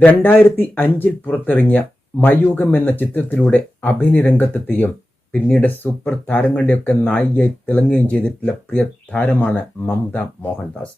രണ്ടായിരത്തി അഞ്ചിൽ പുറത്തിറങ്ങിയ മയൂകം എന്ന ചിത്രത്തിലൂടെ അഭിനയ രംഗത്തെത്തിയും പിന്നീട് സൂപ്പർ താരങ്ങളുടെയൊക്കെ നായികയായി തിളങ്ങുകയും ചെയ്തിട്ടുള്ള പ്രിയ താരമാണ് മമത മോഹൻദാസ്.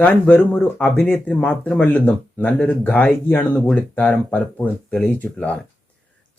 താൻ വെറുമൊരു അഭിനയത്തിന് മാത്രമല്ലെന്നും നല്ലൊരു ഗായികയാണെന്ന് കൂടി താരം പലപ്പോഴും തെളിയിച്ചിട്ടുള്ളതാണ്.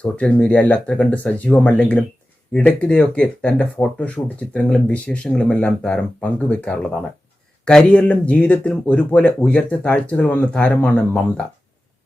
സോഷ്യൽ മീഡിയയിൽ അത്ര കണ്ട് സജീവമല്ലെങ്കിലും ഇടയ്ക്കിടെയൊക്കെ തന്റെ ഫോട്ടോഷൂട്ട് ചിത്രങ്ങളും വിശേഷങ്ങളുമെല്ലാം താരം പങ്കുവെക്കാറുള്ളതാണ്. കരിയറിലും ജീവിതത്തിലും ഒരുപോലെ ഉയർച്ച താഴ്ചകൾ വന്ന താരമാണ് മമത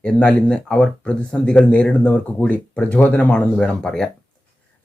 എന്നാൽ ഇന്ന് അവർ പ്രതിസന്ധികൾ നേരിടുന്നവർക്ക് കൂടി പ്രചോദനമാണെന്ന് വേണം പറയാൻ.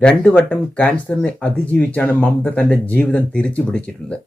രണ്ടു വട്ടം ക്യാൻസറിനെ അതിജീവിച്ചാണ് മമത തന്റെ ജീവിതം തിരിച്ചു പിടിച്ചിട്ടുള്ളത്.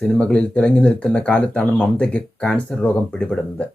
സിനിമകളിൽ തിളങ്ങി നിൽക്കുന്ന കാലത്താണ് മമതയ്ക്ക് ക്യാൻസർ രോഗം പിടിപെടുന്നത്.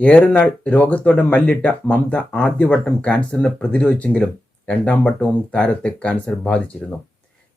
ഏറെ നാൾ രോഗത്തോടെ മല്ലിട്ട മമത ആദ്യവട്ടം ക്യാൻസറിനെ പ്രതിരോധിച്ചെങ്കിലും രണ്ടാം വട്ടവും താരത്തെ ക്യാൻസർ ബാധിച്ചിരുന്നു.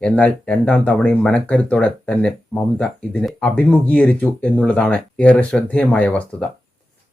എന്നാൽ രണ്ടാം തവണയും മനക്കരുത്തോടെ തന്നെ മമത ഇതിനെ അഭിമുഖീകരിച്ചു എന്നുള്ളതാണ് ഏറെ ശ്രദ്ധേയമായ വസ്തുത.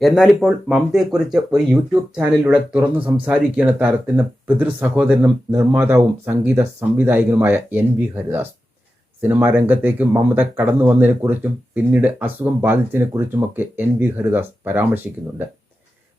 എന്നാൽ ഇപ്പോൾ മമതയെക്കുറിച്ച് ഒരു യൂട്യൂബ് ചാനലിലൂടെ തുറന്നു സംസാരിക്കുകയാണ് താരത്തിന്റെ പിതൃ സഹോദരനും നിർമ്മാതാവും സംഗീത സംവിധായകനുമായ എൻ വി ഹരിദാസ്. സിനിമാ രംഗത്തേക്ക് മമത കടന്നു വന്നതിനെക്കുറിച്ചും പിന്നീട് അസുഖം ബാധിച്ചതിനെക്കുറിച്ചുമൊക്കെ എൻ വി ഹരിദാസ് പരാമർശിക്കുന്നുണ്ട്.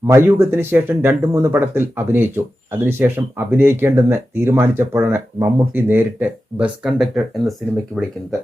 മയൂഖത്തിന് ശേഷം രണ്ട് മൂന്ന് പടത്തിൽ അഭിനയിച്ചു. അതിനുശേഷം അഭിനയിക്കേണ്ടെന്ന് തീരുമാനിച്ചപ്പോഴാണ് മമ്മൂട്ടി നേരിട്ട് ബസ് കണ്ടക്ടർ എന്ന സിനിമയ്ക്ക് വിളിക്കുന്നത്.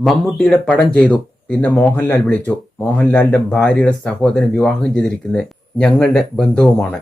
മമ്മൂട്ടിയുടെ പടം ചെയ്തു. പിന്നെ മോഹൻലാൽ വിളിച്ചു. മോഹൻലാലിന്റെ ഭാര്യയുടെ സഹോദരൻ വിവാഹം ചെയ്തിരിക്കുന്നത് ഞങ്ങളുടെ ബന്ധവുമാണ്.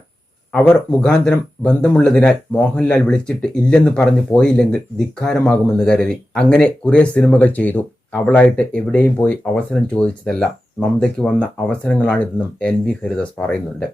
അവർ മുഖാന്തരം ബന്ധമുള്ളതിനാൽ മോഹൻലാൽ വിളിച്ചിട്ട് ഇല്ലെന്ന് പറഞ്ഞു പോയില്ലെങ്കിൽ ധിക്കാരമാകുമെന്ന് കരുതി. അങ്ങനെ കുറെ സിനിമകൾ ചെയ്തു. അവളായിട്ട് എവിടെയും പോയി അവസരം ചോദിച്ചതല്ല. മമതയ്ക്ക് വന്ന അവസരങ്ങളാണിതെന്നും എൻ വി ഹരിദാസ് പറയുന്നുണ്ട്.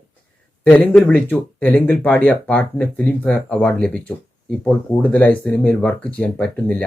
തെലുങ്കിൽ വിളിച്ചു. തെലുങ്കിൽ പാടിയ പാട്ടിന് ഫിലിം ഫെയർ അവാർഡ് ലഭിച്ചു. ഇപ്പോൾ കൂടുതലായി സിനിമയിൽ വർക്ക് ചെയ്യാൻ പറ്റുന്നില്ല.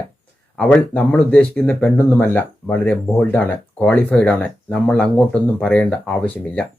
അവൾ നമ്മൾ ഉദ്ദേശിക്കുന്ന പെണ്ണൊന്നുമല്ല. വളരെ ബോൾഡാണ് ക്വാളിഫൈഡ് ആണ്. നമ്മൾ അങ്ങോട്ടൊന്നും പറയേണ്ട ആവശ്യമില്ല.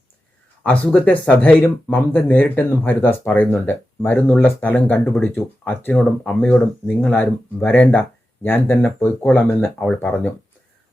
അസുഖത്തെ സധൈര്യം മമത നേരിട്ടെന്നും ഹരിദാസ് പറയുന്നുണ്ട്. മരുന്നുള്ള സ്ഥലം കണ്ടുപിടിച്ചു. അച്ഛനോടും അമ്മയോടും നിങ്ങളാരും വരേണ്ട. ഞാൻ തന്നെ പൊയ്ക്കോളാമെന്ന് അവൾ പറഞ്ഞു.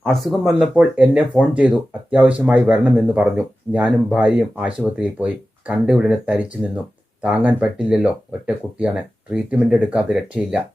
അസുഖം വന്നപ്പോൾ എന്നെ ഫോൺ ചെയ്തു. അത്യാവശ്യമായി വരണമെന്ന് പറഞ്ഞു. ഞാനും ഭാര്യയും ആശുപത്രിയിൽ പോയി. കണ്ട ഉടനെ തരിച്ചു നിന്നു. താങ്ങാൻ പറ്റില്ലല്ലോ. ഒറ്റ കുട്ടിയാണ്. ട്രീറ്റ്മെന്റ് എടുക്കാതെ രക്ഷയില്ല.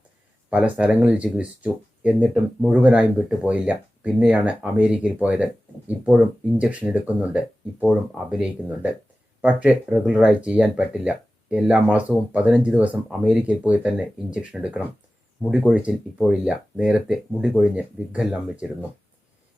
പല സ്ഥലങ്ങളിൽ ചികിത്സിച്ചു. എന്നിട്ടും മുഴുവനായും വിട്ടുപോയില്ല. പിന്നെയാണ് അമേരിക്കയിൽ പോയത്. ഇപ്പോഴും ഇഞ്ചക്ഷൻ എടുക്കുന്നുണ്ട്. ഇപ്പോഴും അഭിനയിക്കുന്നുണ്ട്. പക്ഷേ റെഗുലറായി ചെയ്യാൻ പറ്റില്ല. എല്ലാ മാസവും പതിനഞ്ച് ദിവസം അമേരിക്കയിൽ പോയി തന്നെ ഇഞ്ചക്ഷൻ എടുക്കണം. മുടി കൊഴിച്ചിൽ ഇപ്പോഴില്ല. നേരത്തെ മുടി കൊഴിഞ്ഞ് വിഗ്ഗെല്ലാം വെച്ചിരുന്നു.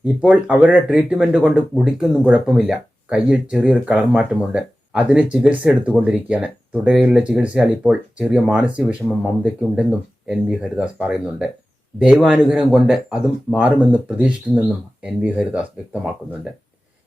ഇപ്പോൾ അവരുടെ ട്രീറ്റ്മെന്റ് കൊണ്ട് മുടിക്കൊന്നും കുഴപ്പമില്ല. കയ്യിൽ ചെറിയൊരു കളർ മാറ്റമുണ്ട് അതിന് ചികിത്സ എടുത്തുകൊണ്ടിരിക്കുകയാണ്. തുടരെയുള്ള ചികിത്സയാൽ ഇപ്പോൾ ചെറിയ മാനസിക വിഷമം മമതയ്ക്കുണ്ടെന്നും എൻ വി ഹരിദാസ് പറയുന്നുണ്ട്. ദൈവാനുഗ്രഹം കൊണ്ട് അതും മാറുമെന്ന് പ്രതീക്ഷിക്കുന്നെന്നും എൻ വി ഹരിദാസ് വ്യക്തമാക്കുന്നുണ്ട്.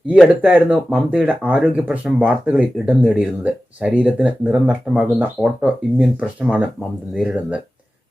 ഈ അടുത്തായിരുന്നു മമതയുടെ ആരോഗ്യ പ്രശ്നം വാർത്തകളിൽ ഇടം നേടിയിരുന്നത്. ശരീരത്തിന് നിറം നഷ്ടമാകുന്ന ഓട്ടോ ഇമ്മ്യൂൺ പ്രശ്നമാണ് മമത നേരിടുന്നത്.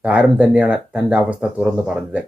താരം തന്നെയാണ് തന്റെ അവസ്ഥ തുറന്നു പറഞ്ഞത്.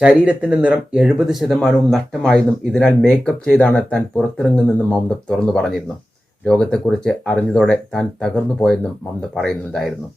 ശരീരത്തിന്റെ നിറം എഴുപത് ശതമാനവും നഷ്ടമായെന്നും ഇതിനാൽ മേക്കപ്പ് ചെയ്താണ് താൻ പുറത്തിറങ്ങുന്നതെന്നും മമത തുറന്നു പറഞ്ഞിരുന്നു. രോഗത്തെക്കുറിച്ച് അറിഞ്ഞതോടെ താൻ തകർന്നു പോയെന്നും മമത പറയുന്നുണ്ടായിരുന്നു.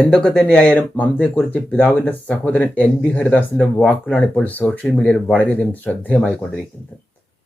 എന്തൊക്കെ തന്നെയായാലും മമതയെക്കുറിച്ച് പിതാവിന്റെ സഹോദരൻ എൻ ബി ഹരിദാസിന്റെ വാക്കുകളാണ് ഇപ്പോൾ സോഷ്യൽ മീഡിയയിൽ വളരെയധികം ശ്രദ്ധേയമായി കൊണ്ടിരിക്കുന്നത്.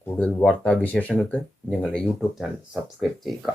കൂടുതൽ വാർത്താ വിശേഷങ്ങൾക്ക് ഞങ്ങളുടെ യൂട്യൂബ് ചാനൽ സബ്സ്ക്രൈബ് ചെയ്യുക.